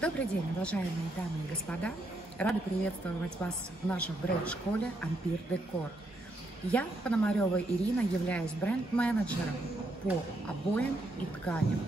Добрый день, уважаемые дамы и господа! Рада приветствовать вас в нашей бренд-школе Ампир Декор. Я, Пономарева Ирина, являюсь бренд-менеджером по обоям и тканям.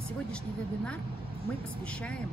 Сегодняшний вебинар мы посвящаем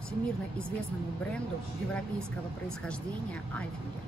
всемирно известному бренду европейского происхождения Айфингер.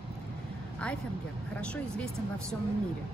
Айфингер хорошо известен во всем мире.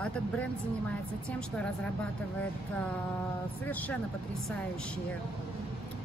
Этот бренд занимается тем, что разрабатывает э, совершенно потрясающие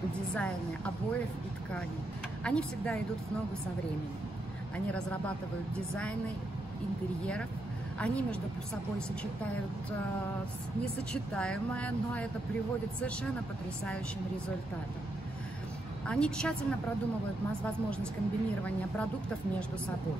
дизайны обоев и тканей. Они всегда идут в ногу со временем. Они разрабатывают дизайны интерьеров, они между собой сочетают э, несочетаемое, но это приводит к совершенно потрясающим результатам. Они тщательно продумывают возможность комбинирования продуктов между собой.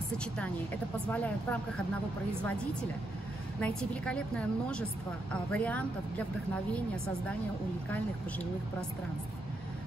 Сочетание это позволяет в рамках одного производителя найти великолепное множество а, вариантов для вдохновения создания уникальных пожилых пространств.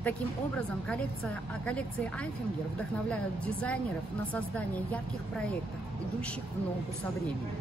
Таким образом, коллекция, а, коллекции Айфингер вдохновляют дизайнеров на создание ярких проектов, идущих в ногу со временем.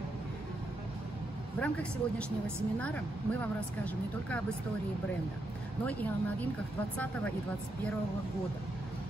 В рамках сегодняшнего семинара мы вам расскажем не только об истории бренда, но и о новинках 2020 и 2021 года.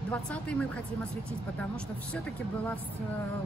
20 мы хотим осветить, потому что все-таки была э,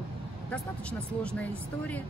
достаточно сложная история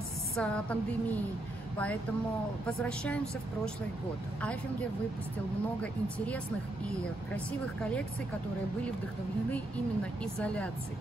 с э, пандемией, поэтому возвращаемся в прошлый год. Айфингер выпустил много интересных и красивых коллекций, которые были вдохновлены именно изоляцией.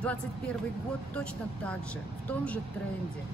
21 год точно так же, в том же тренде,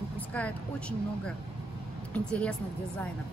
выпускает очень много интересных дизайнов.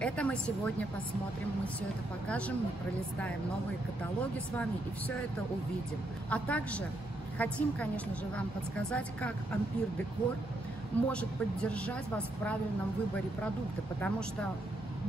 Это мы сегодня посмотрим, мы все это покажем, мы пролистаем новые каталоги с вами и все это увидим. А также хотим, конечно же, вам подсказать, как Ампир Декор может поддержать вас в правильном выборе продукта, потому что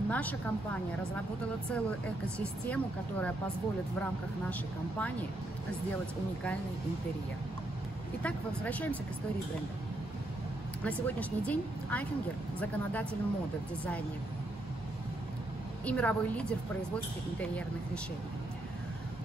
наша компания разработала целую экосистему, которая позволит в рамках нашей компании сделать уникальный интерьер. Итак, возвращаемся к истории бренда. На сегодняшний день Айфингер – законодатель моды в дизайне и мировой лидер в производстве интерьерных решений.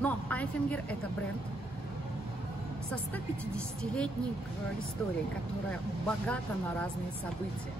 Но Айфингер – это бренд со 150-летней э, историей, которая богата на разные события.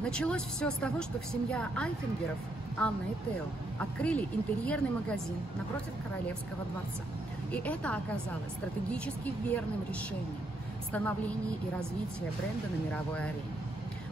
Началось все с того, что семья Айфингеров, Анна и Тео, открыли интерьерный магазин напротив Королевского дворца. И это оказалось стратегически верным решением становления и развития бренда на мировой арене,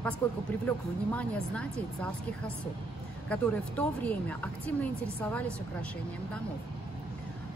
поскольку привлек внимание знати и царских особ – которые в то время активно интересовались украшением домов.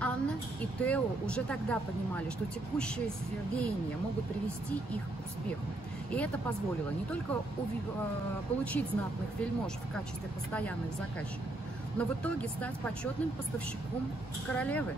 Анна и Тео уже тогда понимали, что текущие веяния могут привести их к успеху. И это позволило не только э, получить знатных вельмож в качестве постоянных заказчиков, но в итоге стать почетным поставщиком королевы.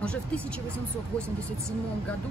Уже в 1887 году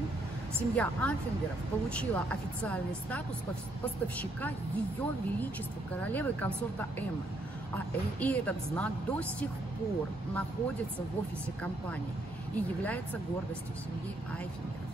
семья Амфингеров получила официальный статус поставщика Ее Величества королевы консорта Эммы. А, э, и этот знак до сих пор находится в офисе компании и является гордостью семьи Айфингеров.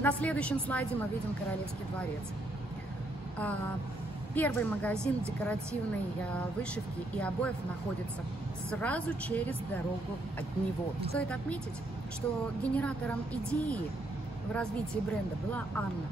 На следующем слайде мы видим Королевский дворец. А, первый магазин декоративной а, вышивки и обоев находится сразу через дорогу от него. Стоит отметить, что генератором идеи в развитии бренда была Анна.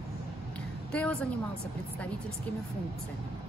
Тео занимался представительскими функциями.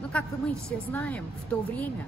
Но, как мы все знаем, в то время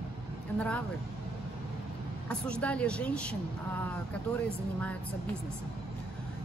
нравы осуждали женщин, а, которые занимаются бизнесом.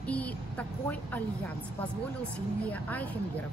И такой альянс позволил семье Айфингеров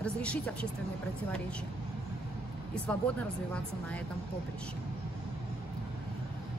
разрешить общественные противоречия и свободно развиваться на этом поприще.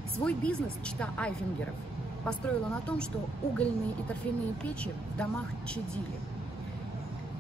Свой бизнес чита Айфингеров построила на том, что угольные и торфяные печи в домах чадили.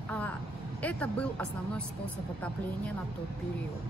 А это был основной способ отопления на тот период.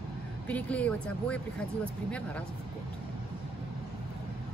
Переклеивать обои приходилось примерно раз в год.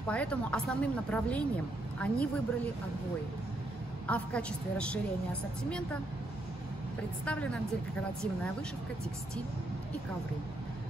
Поэтому основным направлением они выбрали обои. А в качестве расширения ассортимента представлена декоративная вышивка, текстиль и ковры.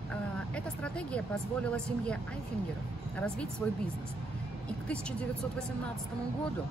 Э, эта стратегия позволила семье Айфингеров развить свой бизнес. И к 1918 году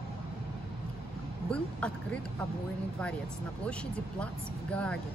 был открыт обоенный дворец на площади Плац в Гааге.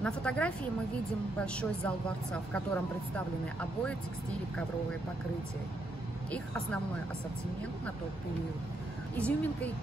На фотографии мы видим большой зал дворца, в котором представлены обои, текстили, ковровые покрытия. Их основной ассортимент на тот период. Изюминкой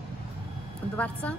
дворца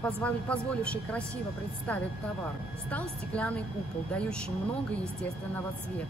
позволивший красиво представить товар, стал стеклянный купол, дающий много естественного цвета.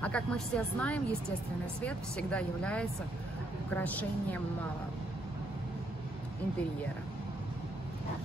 А как мы все знаем, естественный свет всегда является украшением а, интерьера.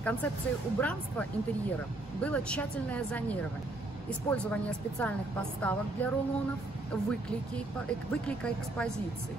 Концепцией убранства интерьера было тщательное зонирование, использование специальных поставок для рулонов, выклики, выклика экспозиции.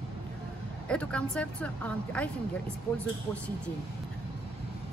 Эту концепцию Eijffinger использует по сей день.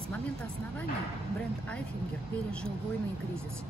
С момента основания бренд Eijffinger пережил войны и кризис.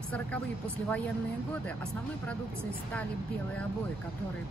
В 40-е послевоенные годы основной продукцией стали белые обои, которые,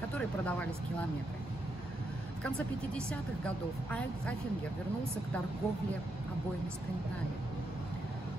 которые продавались километры. В конце 50-х годов Eijffinger вернулся к торговле обоими с принтами.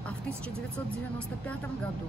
А в 1995 году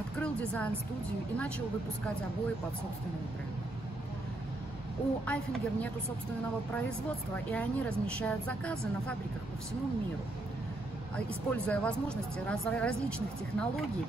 открыл дизайн-студию и начал выпускать обои под собственным брендом. У Айфингер нету собственного производства, и они размещают заказы на фабриках по всему миру, а, используя возможности раз, различных технологий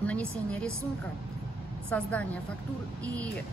нанесения рисунка, создания фактур, и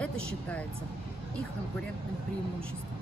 это считается их конкурентным преимуществом.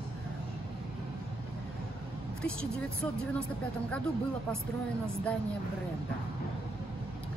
В 1995 году было построено здание бренда.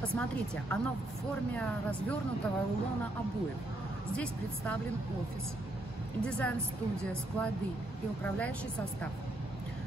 Посмотрите, оно в форме развернутого рулона обоев. Здесь представлен офис, дизайн-студия, склады и управляющий состав.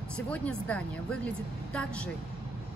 Сегодня здание выглядит так же,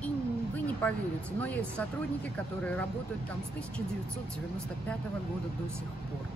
и вы не поверите, но есть сотрудники, которые работают там с 1995 года до сих пор.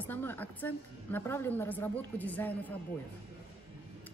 Основной акцент направлен на разработку дизайнов обоев.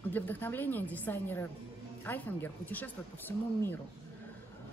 Для вдохновления дизайнеры Айфингер путешествуют по всему миру.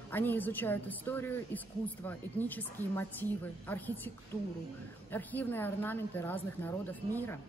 Они изучают историю, искусство, этнические мотивы, архитектуру, архивные орнаменты разных народов мира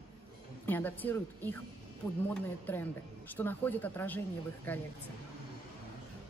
и адаптируют их под модные тренды, что находит отражение в их коллекции.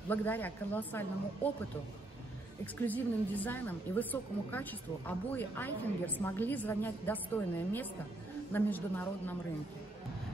Благодаря колоссальному опыту эксклюзивным дизайном и высокому качеству обои Eijffinger смогли занять достойное место на международном рынке.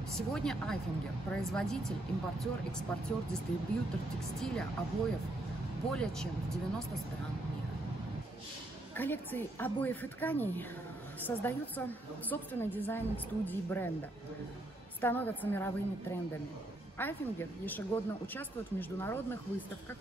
Сегодня Eijffinger – производитель, импортер, экспортер, дистрибьютор текстиля, обоев более чем в 90 стран мира. Коллекции обоев и тканей создаются собственной дизайн-студии бренда, становятся мировыми трендами. Eijffinger ежегодно участвует в международных выставках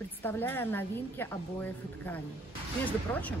представляя новинки обоев и тканей. Между прочим,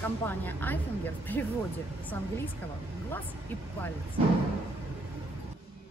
компания Айфингер в переводе с английского «глаз и палец».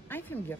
Айфингер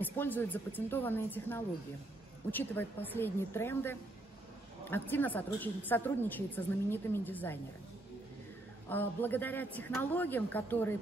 использует запатентованные технологии, учитывает последние тренды, активно сотрудничает со знаменитыми дизайнерами. А, благодаря технологиям, которые,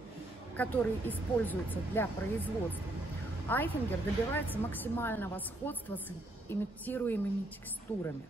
которые используются для производства, Айфингер добивается максимального сходства с имитируемыми текстурами.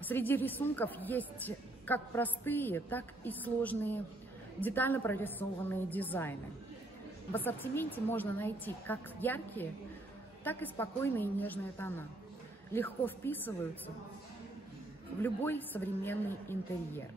Среди рисунков есть как простые, так и сложные, детально прорисованные дизайны. В ассортименте можно найти как яркие, так и спокойные и нежные тона. Легко вписываются в любой современный интерьер.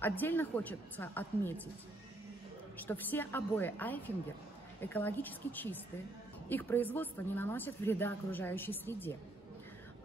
Отдельно хочется отметить, что все обои Айфингер экологически чистые, их производство не наносит вреда окружающей среде.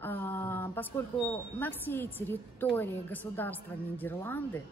А, поскольку на всей территории государства Нидерланды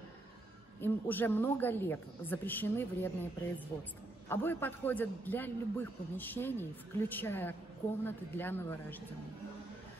им уже много лет запрещены вредные производства. Обои подходят для любых помещений, включая комнаты для новорожденных.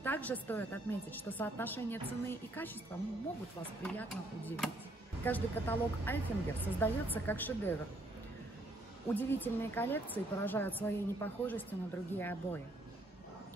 Также стоит отметить, что соотношение цены и качества могут вас приятно удивить. Каждый каталог Айфингер создается как шедевр, Удивительные коллекции поражают своей непохожестью на другие обои.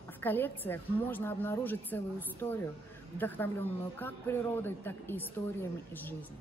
В коллекциях можно обнаружить целую историю, вдохновленную как природой, так и историями из жизни.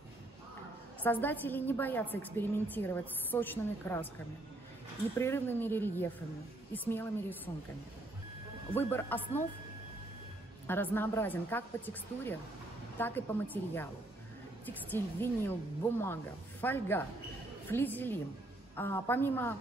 Создатели не боятся экспериментировать с сочными красками, непрерывными рельефами и смелыми рисунками. Выбор основ разнообразен как по текстуре, так и по материалу. Текстиль, винил, бумага, фольга, флизелин, помимо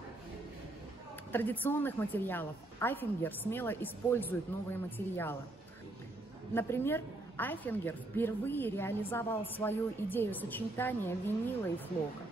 традиционных материалов, Eijffinger смело использует новые материалы. Например, Eijffinger впервые реализовал свою идею сочетания винила и флока.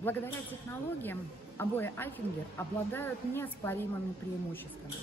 Благодаря технологиям обои Eijffinger обладают неоспоримыми преимуществами.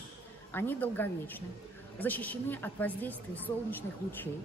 Они долговечны, защищены от воздействия солнечных лучей,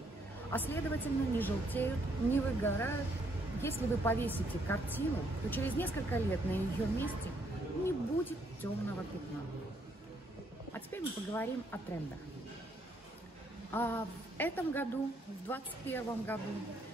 а следовательно не желтеют, не выгорают если вы повесите картину, то через несколько лет на ее месте не темного пятна. А теперь мы поговорим о трендах. А в этом году, в 2021 году,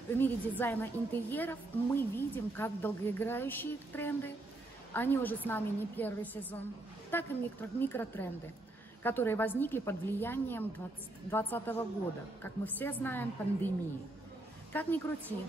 в мире дизайна интерьеров мы видим как долгоиграющие тренды, они уже с нами не первый сезон, так и микро микротренды, которые возникли под влиянием 2020 года, как мы все знаем, пандемии. Как ни крути,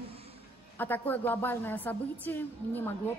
а такое глобальное событие не могло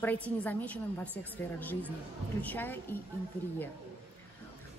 пройти незамеченным во всех сферах жизни, включая и интерьер.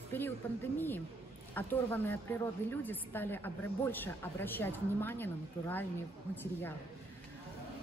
В период пандемии оторванные от природы люди стали больше обращать внимание на натуральные материалы.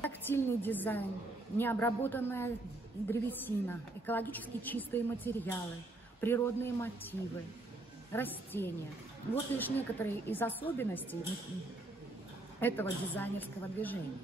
Тактильный дизайн, необработанная древесина, экологически чистые материалы, природные мотивы, растения. Вот лишь некоторые из особенностей этого дизайнерского движения.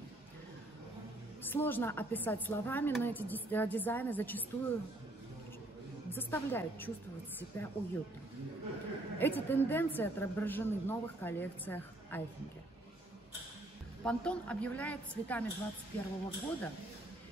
Сложно описать словами, но эти э, дизайны зачастую заставляют чувствовать себя уютно. Эти тенденции отображены в новых коллекциях Айфингер. Пантон объявляет цветами 2021 года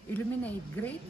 Illuminate Great,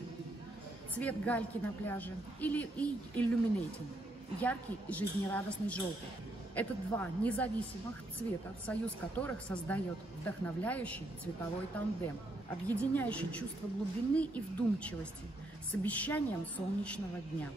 цвет гальки на пляже, или и Illuminating, яркий и жизнерадостный желтый. Это два независимых цвета, союз которых создает вдохновляющий цветовой тандем, объединяющий чувство глубины и вдумчивости с обещанием солнечного дня.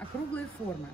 Округлые формы.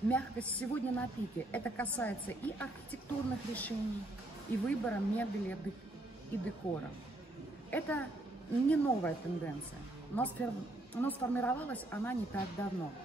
Мягкость сегодня на пике. Это касается и архитектурных решений, и выбора мебели и декора. Это не новая тенденция, но сформировалась она не так давно –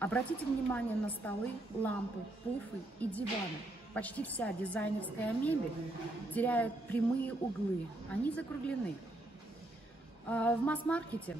Обратите внимание на столы, лампы, пуфы и диваны. Почти вся дизайнерская мебель теряет прямые углы, они закруглены. А в масс-маркете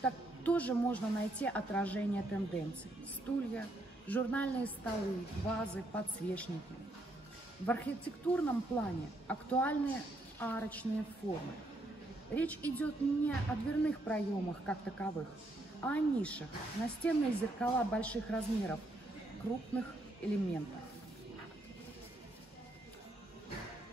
так тоже можно найти отражение тенденций. Стулья, журнальные столы, вазы, подсвечники. В архитектурном плане актуальны арочные формы. Речь идет не о дверных проемах как таковых, а о нишах, настенные зеркала больших размеров, крупных элементов.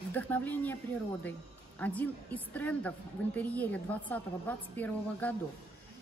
Вдохновление природой – один из трендов в интерьере 2020-2021 годов.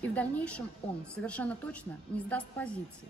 И в дальнейшем он совершенно точно не сдаст позиции.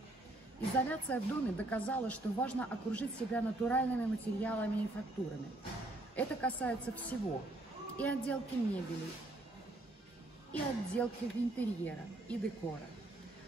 Изоляция в доме доказала, что важно окружить себя натуральными материалами и фактурами. Это касается всего – и отделки мебели, и отделки интерьера и декора.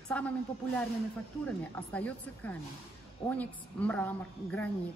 Самыми популярными фактурами остается камень, оникс, мрамор, гранит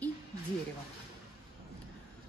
и дерево.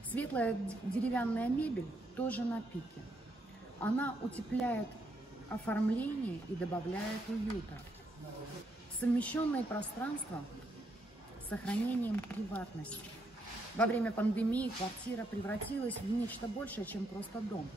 Светлая деревянная мебель тоже на пике. Она утепляет оформление и добавляет уюта. Совмещенное пространство с сохранением приватности. Во время пандемии квартира превратилась в нечто большее, чем просто дом.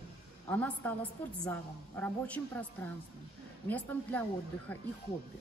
Она стала спортзалом, рабочим пространством, местом для отдыха и хобби.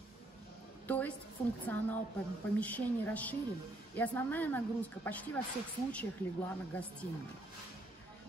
То есть функционал помещений расширен, и основная нагрузка почти во всех случаях легла на гостиную.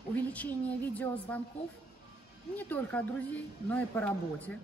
Увеличение видеозвонков не только от друзей, но и по работе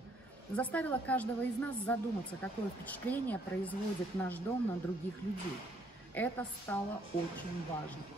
заставило каждого из нас задуматься, какое впечатление производит наш дом на других людей – это стало очень важно.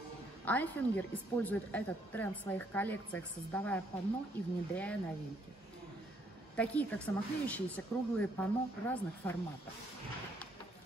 Айфингер использует этот тренд в своих коллекциях, создавая панно и внедряя новинки. Такие, как самоклеющиеся круглые панно разных форматов.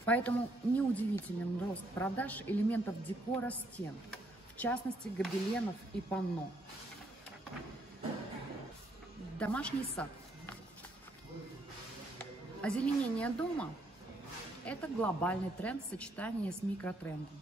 Поэтому неудивительным рост продаж элементов декора стен, в частности гобеленов и панно. Домашний сад. Озеленение дома это глобальный тренд в сочетании с микротрендом,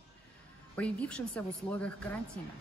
появившимся в условиях карантина.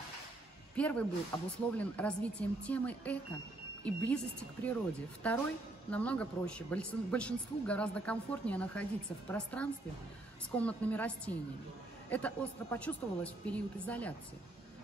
Первый был обусловлен развитием темы эко и близости к природе. Второй намного проще. Большинству гораздо комфортнее находиться в пространстве с комнатными растениями. Это остро почувствовалось в период изоляции,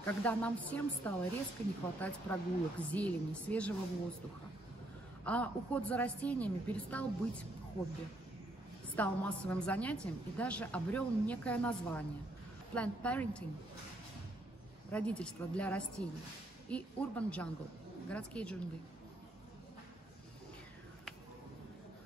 когда нам всем стало резко не хватать прогулок, зелени, свежего воздуха. А уход за растениями перестал быть хобби стал массовым занятием и даже обрел некое название – Plant Parenting – родительство для растений и Urban Jungle – городские джунгли.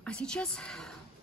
А сейчас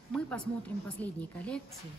мы посмотрим последние коллекции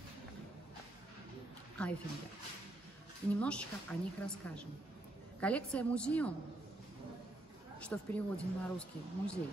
Айфинга и немножечко о них расскажем. Коллекция «Музеум» что в переводе на русский «музей»,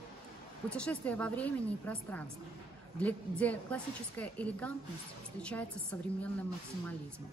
путешествие во времени и пространстве, где классическая элегантность встречается с современным максимализмом.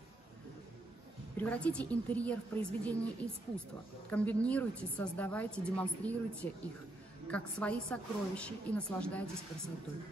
Превратите интерьер в произведение искусства, комбинируйте, создавайте, демонстрируйте их как свои сокровища и наслаждайтесь красотой.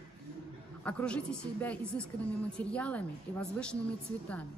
Окружите себя изысканными материалами и возвышенными цветами,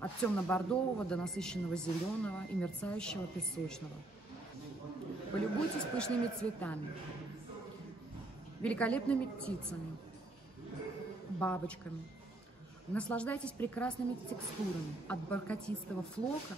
от темно-бордового до насыщенного зеленого и мерцающего песочного. Полюбуйтесь пышными цветами, великолепными птицами, бабочками. Наслаждайтесь прекрасными текстурами, от бархатистого флока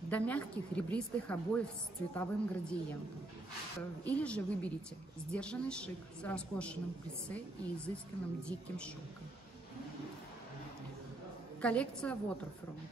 до мягких ребристых обоев с цветовым градиентом. Или же выберите сдержанный шик с роскошенным плесе и изысканным диким шелком. Коллекция Waterfront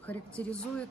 характеризует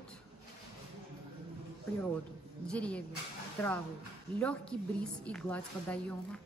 природу, деревья, травы, легкий бриз и гладь водоема.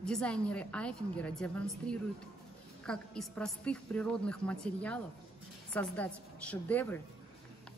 Дизайнеры Айфингера демонстрируют, как из простых природных материалов создать шедевры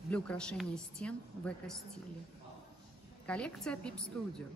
для украшения стен в эко-стиле. Коллекция Pip Studio.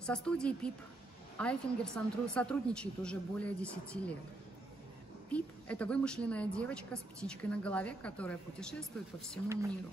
Со студией Pip Айфингер сотрудничает уже более 10 лет. Пип – это вымышленная девочка с птичкой на голове, которая путешествует по всему миру.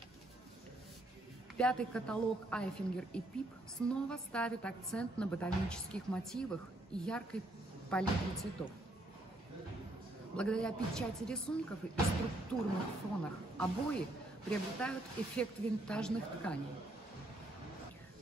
Пятый каталог Айфингер и Пип снова ставит акцент на ботанических мотивах и яркой палитре цветов. Благодаря печати рисунков и структурных фонах обои приобретают эффект винтажных тканей.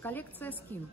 Коллекция Скин.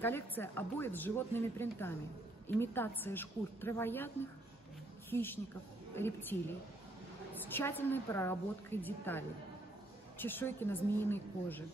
Коллекция обоев с животными принтами. Имитация шкур травоядных, хищников, рептилий. С тщательной проработкой деталей. Чешуйки на змеиной коже.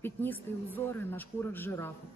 Пятнистые узоры на шкурах жирафов.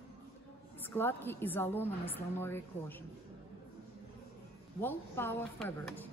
Складки и заломы на слоновой коже. Wall Power Fabrics.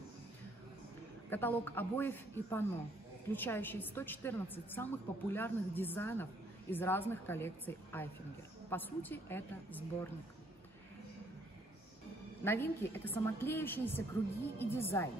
Каталог обоев и панно, включающий 114 самых популярных дизайнов из разных коллекций Айфингер. По сути, это сборник. Новинки – это самоклеющиеся круги и дизайны,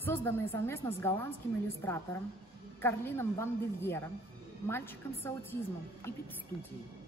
созданные совместно с голландским иллюстратором Карлином Ван Девьером, мальчиком с аутизмом и пип-студией.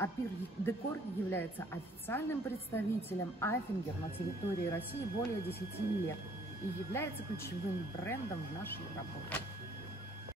Апир Декор является официальным представителем Айфингер на территории России более 10 лет и является ключевым брендом в нашей работе.